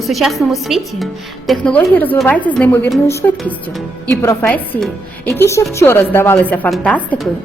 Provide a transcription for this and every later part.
У сучасному світі технології розвиваються з неймовірною швидкістю, і професії, які ще вчора здавалися фантастикою,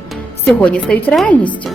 сьогодні стають реальністю.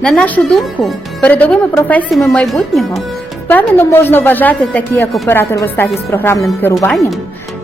На нашу думку, передовими професіями майбутнього впевнено можна вважати такі, як оператор верстаті з програмним керуванням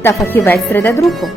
та фахівець 3D-друку.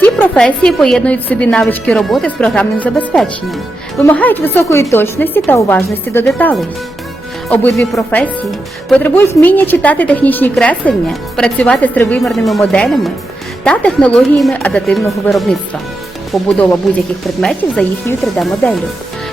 Ці професії поєднують в собі навички роботи з програмним забезпеченням, вимагають високої точності та уважності до деталей. Обидві професії потребують вміння читати технічні креслення, працювати з тривимірними моделями та технологіями адаптивного виробництва, побудова будь-яких предметів за їхньою 3D-моделлю,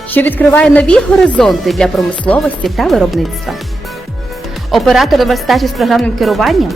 що відкриває нові горизонти для промисловості та виробництва. Оператор верстачі з програмним керуванням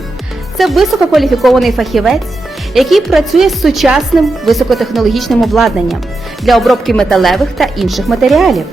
це висококваліфікований фахівець, який працює з сучасним високотехнологічним обладнанням для обробки металевих та інших матеріалів.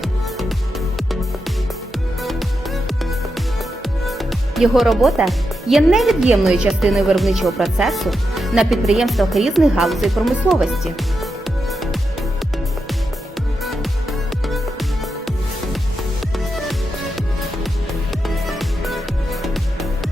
Його робота є невід'ємною частиною виробничого процесу на підприємствах різних галузей промисловості.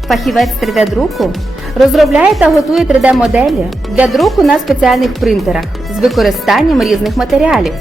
Фахівець 3D-друку розробляє та готує 3D-моделі для друку на спеціальних принтерах з використанням різних матеріалів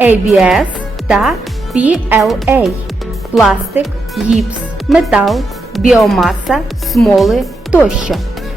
ABS та PLA – пластик, гіпс, метал, біомаса, смоли тощо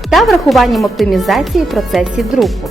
та врахуванням оптимізації процесів друку.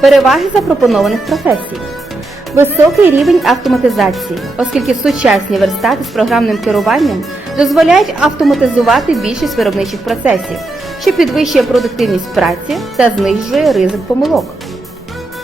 Переваги запропонованих професій. Високий рівень автоматизації, оскільки сучасні верстати з програмним керуванням дозволяють автоматизувати більшість виробничих процесів, що підвищує продуктивність праці та знижує ризик помилок.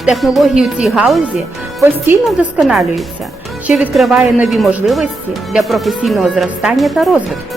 Технології у цій галузі постійно вдосконалюються, що відкриває нові можливості для професійного зростання та розвитку.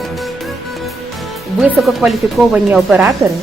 Висококваліфіковані оператори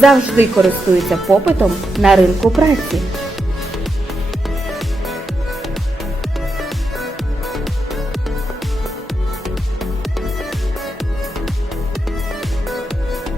завжди користуються попитом на ринку праці.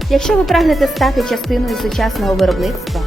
Якщо ви прагнете стати частиною сучасного виробництва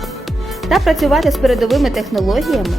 та працювати з передовими технологіями,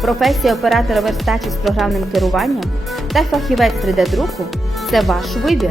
професія оператора верстачі з програмним керуванням та фахівець 3D-друку це ваш вибір.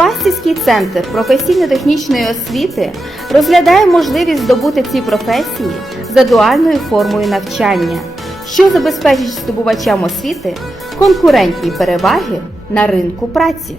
Фастівський центр професійно-технічної освіти розглядає можливість здобути ці професії за дуальною формою навчання, що забезпечить здобувачам освіти конкурентні переваги на ринку праці.